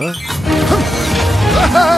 嗯。哼啊哈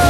嘿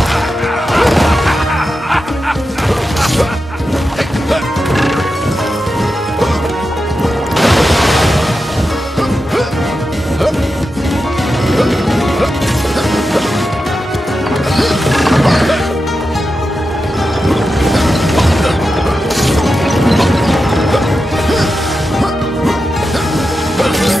Hey!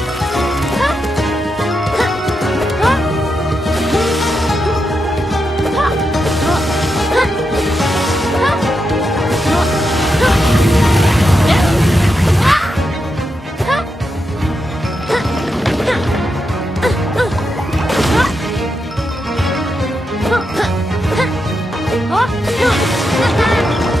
啊啊啊啊